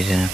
jedzie.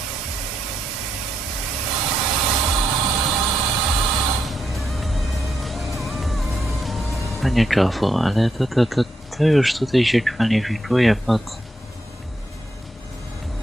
Panie Czofu, ale to, to, to, to już tutaj się kwalifikuje pod...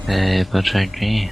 Eee, poczekaj.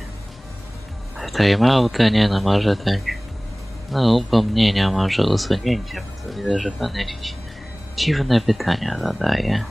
Timeouty, nie no, może tak... No, upomnienia, może usunięcia, bo to widzę, że pan jakieś dziwne pytania zadaje.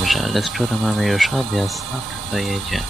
Dobrze, ale skoro mamy już odjazd, no to jedziemy.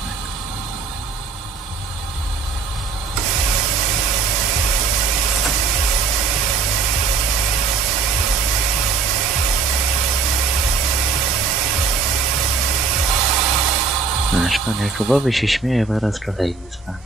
Nasz pan Jakubowy się śmieje po raz kolejny z pana.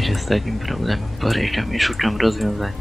I się z takim problemem borykam i szukam rozwiązania.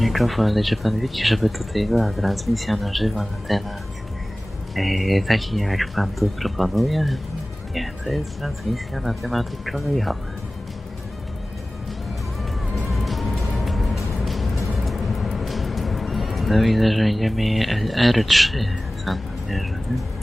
Nie ale czy pan widzi, żeby tutaj była transmisja na żywo na temat e, taki jak pan tu proponuje? Nie, to jest transmisja na tematy kolejowe. No widzę, że idziemy R3 Santanderze, nie?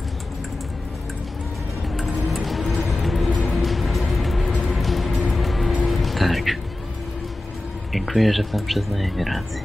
Dziękuję, że pan przyznaje mi rację.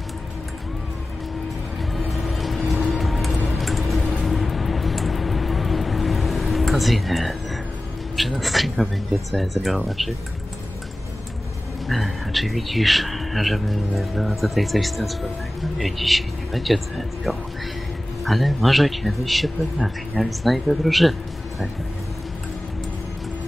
Kozinet. Czy na streamie będzie CSGO, a czy... A czy widzisz, żeby było tutaj coś wspólnego? Nie, dzisiaj nie będzie CSGO. Ale może kiedyś się pojawi, jak znajdę drużynę. Tak.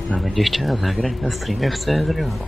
No będzie chciała zagrać na streamie w CSGO.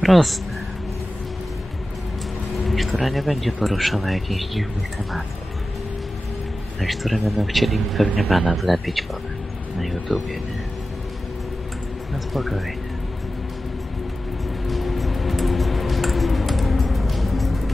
Proste. Która nie będzie poruszała jakichś dziwnych tematów. Na które będą chcieli mi pewnie pana wlepić potem na YouTubie, nie? No spokojnie.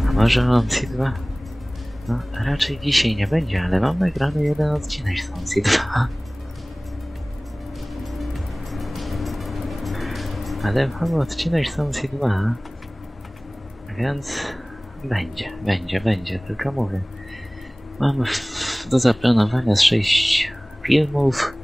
A może Omsi 2? No, raczej dzisiaj nie będzie, ale mam nagrany jeden odcinek z Omsi 2. Ale mam odcinek z Omsi 2. Więc będzie, będzie, będzie, tylko mówię. Mam do zaplanowania z sześć filmów,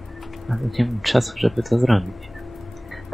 ale nie mam czasu, żeby to zrobić.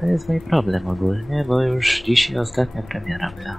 To jest mój problem ogólnie, bo już dzisiaj ostatnia premiera była.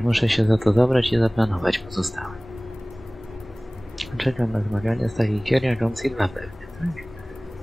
Muszę się za to zabrać i zaplanować pozostałe. Czekam na zmagania z takich gier jak Gomsi 2 pewnie, tak?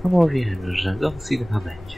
No mówiłem, że Gomsi 2 będzie.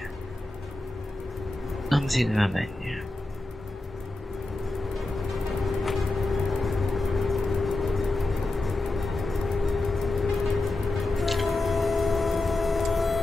Gomsi 2 będzie.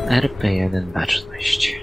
RP1 baczność.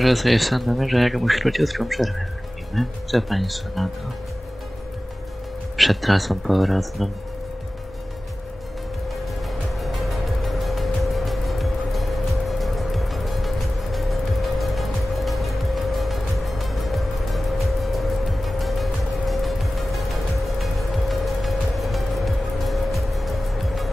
Może sobie w Sandomierze jakąś króciutką przerwę zrobimy. Co Państwo na to? Przed trasą powrotną.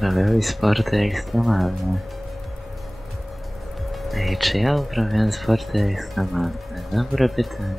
Czy uprawiałeś sporty ekstremalne? Ej, czy ja uprawiam sporty ekstremalne? Dobre pytanie.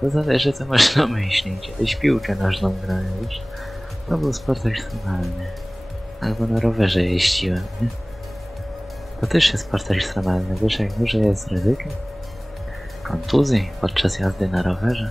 To zależy co masz na myśli. Kiedyś piłkę nożną grałeś. To był sport ekstremalny. Albo na rowerze jeździłem, nie? To też jest sport ekstremalny. Wiesz jak duże jest ryzyko? Kontuzji podczas jazdy na rowerze.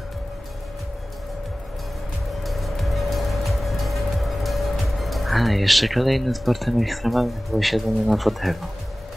Jeszcze kolejnym sportem ekstremalnym było siedzenie na fotelu.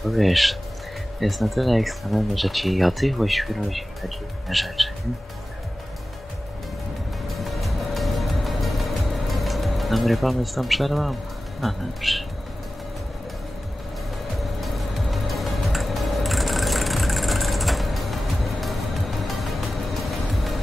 Bo wiesz, jest na tyle ekstremalny, że ci i otyłość grozi i takie inne rzeczy, nie? Dobry pomysł tą przerwą? No dobrze.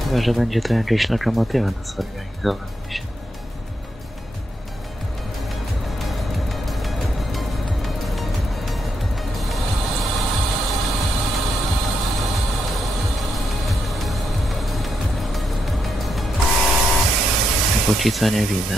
Chyba, że będzie to jakieś lokomotywa na zorganizowanie Póki co nie widzę.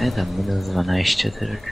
E tam minus 12 tylko.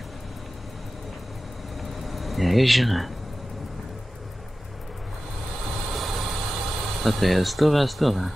Nie jest źle. Co to jest? Stuwa, stuwa.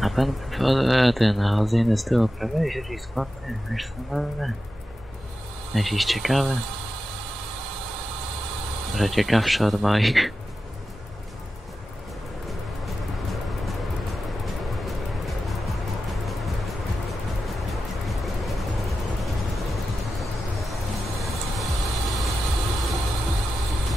A pan e, ten awazyjny z tyłu prawej siedzi skąpy, ekstremalne. Jakieś ciekawe. Może ciekawsze od moich.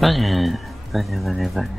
Panie, panie, panie, panie.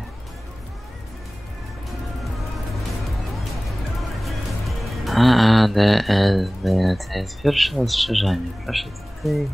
To jest pierwsze ostrzeżenie. Proszę tutaj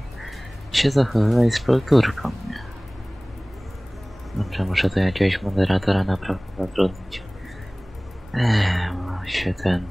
się zachowywać z kulturką, nie? Dobrze, muszę tu jakiegoś moderatora naprawdę zatrudnić. Eee, bo się ten...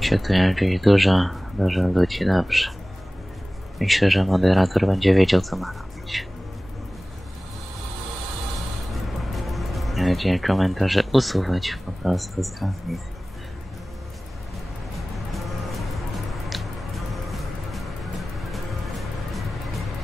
Się tu jakieś dużo, dużo ludzi, dobrze. Myślę, że moderator będzie wiedział, co ma Będzie komentarze usuwać po prostu z transmisji.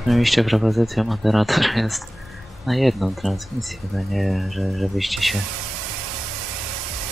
Oczywiście propozycja moderatora jest na jedną transmisję, to nie, że, żebyście się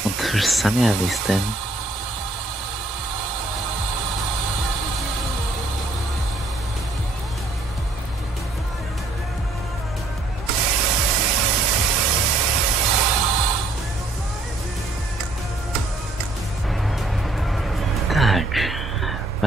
utożsamiali z tym.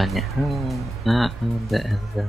Panie A, A, D, S, D.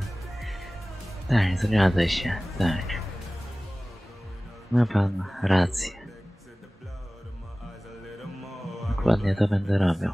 Tak, zgadza się, tak. Ma pan rację. Dokładnie to będę robił.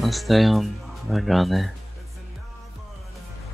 No wagony.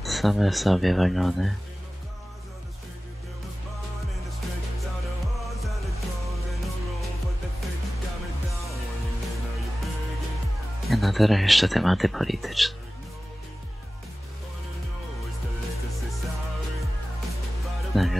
Same sobie wagony. Nie teraz jeszcze tematy polityczne.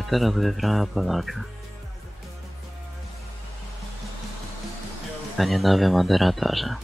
Teraz wybrała Polaka. Panie nowy moderatorze.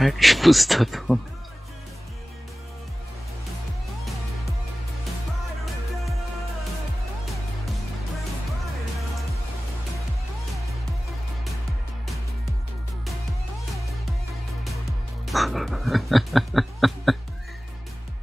Jakiś pusto tu.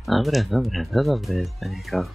Dobre, dobre, to dobre jest, panie Koch.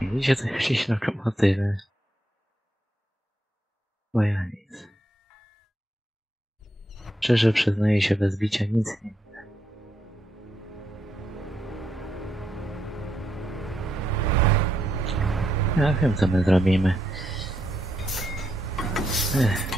Widzicie tu jakieś lokomotywy? Bo ja nic. Szczerze przyznaję się bez bicia nic nie widzę. Ja wiem co my zrobimy. Ech.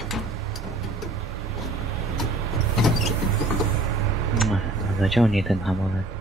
Mua, Zaciągnij ten hamulec.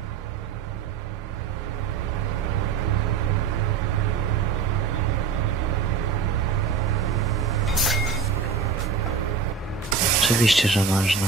Oczywiście, że można.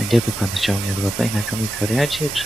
A gdzie tu pan chciał mnie złapać? Na komisariacie, czy...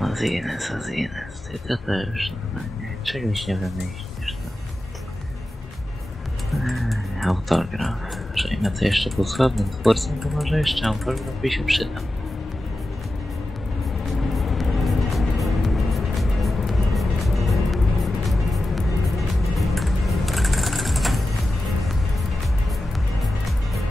Ozines, Ozines, ty to to już normalnie czegoś nie wymyślisz, no. Ech, autograf. Jeżeli na to jeszcze był sławnym twórcą, to może jeszcze autograf by się przydał.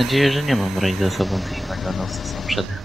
Nadzieję, że nie mam brać ze sobą tych wagonów, co są przede mną.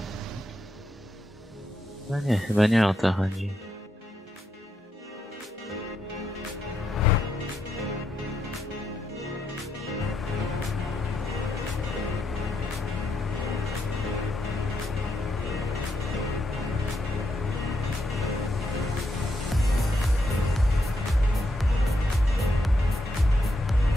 No nie, chyba nie o to chodzi.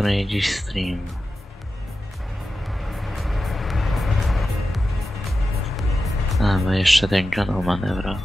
Której dziś stream. A, ma jeszcze ten kanał manewrowy.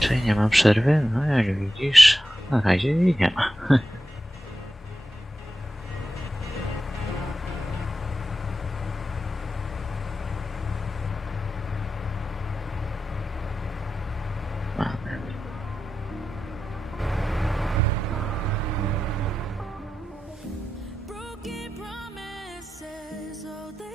Czy nie ma przerwy? No jak widzisz, na razie jej nie ma.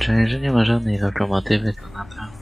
Czyli, że nie ma żadnej lokomotywy, to naprawdę.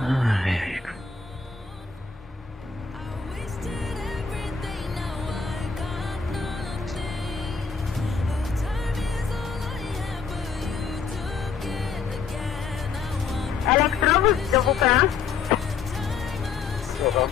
Ojejku. Elektrowóz do WP. Słucham.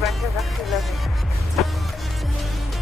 Będzie za chwilę.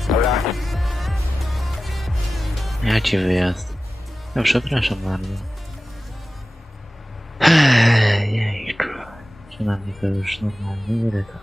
Dobra. Ja ci wyjazd. No przepraszam bardzo. Ej, Jejku. Czy na mnie to już normalnie irytuje?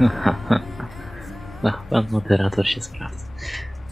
No, pan moderator się sprawdza.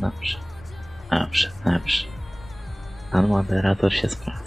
Dobrze. Dobrze, dobrze. Pan moderator się sprawdza.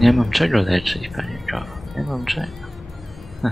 Nie mam czego leczyć, panie Joe. Nie mam czego.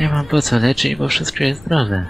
Nie mam po co leczyć, bo wszystko jest zdrowe.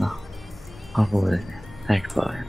No, ogólnie, tak powiem.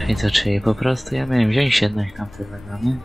Czyli co, czyli po prostu ja miałem wziąć jednak tamte wagony?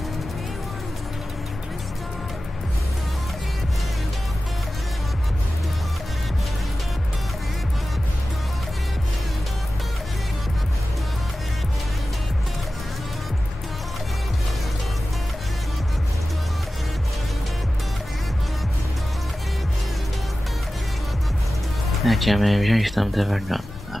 Idziemy wziąć tam te wagony. Dobra.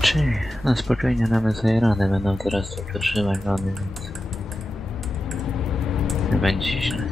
Czy na spokojnie nawet sobie radę będą teraz tu trzy wagony, więc nie będzie źle.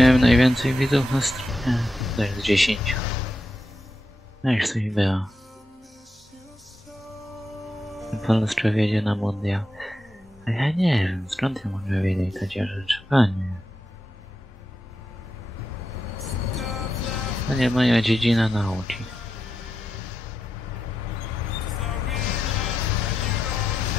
Miałem najwięcej widzów na stronie? To jest 10. No już coś było. Polska wiedzie na mundial. A ja nie wiem, skąd ja mogę wiedzieć takie rzeczy, panie. To nie moja dziedzina nauki.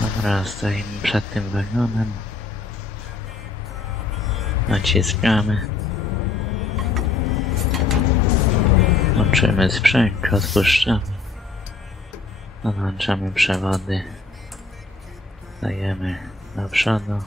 Dobra, stoimy przed tym wagonem. Naciskamy. Łączymy sprzęg, odpuszczamy. Odłączamy przewody. Dajemy do przodu.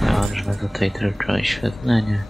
Załączmy tutaj tylko oświetlenie.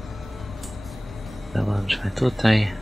Załączmy tutaj.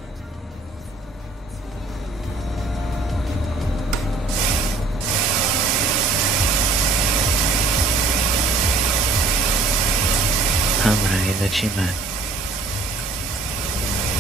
Dobra, i lecimy.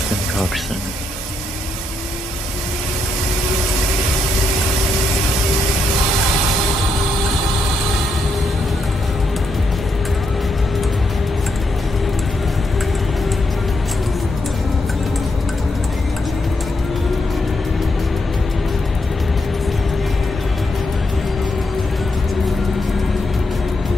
Z tym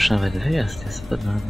już nawet wyjazd jest podany.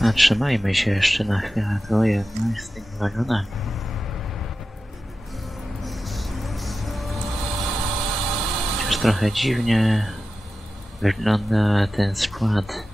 A trzymajmy się jeszcze na chwilę, to jedno z tymi wagonami. Trochę dziwnie wygląda ten skład.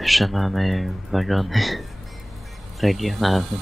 Jeszcze mamy wagony regionalne.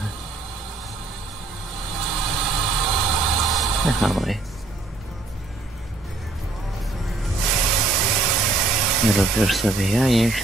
Nie rób już sobie jajek.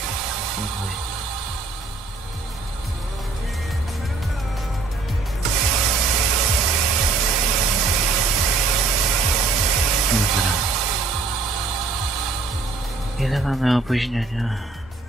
Mamy opóźnienia?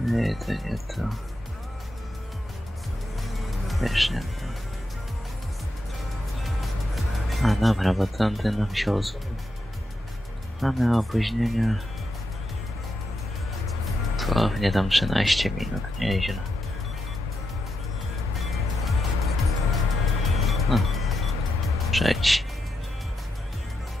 Nie, to nie to. Też nie to. A dobra, bo tamten nam się usunął. Mamy opóźnienia. Słownie tam 13 minut, nieźle.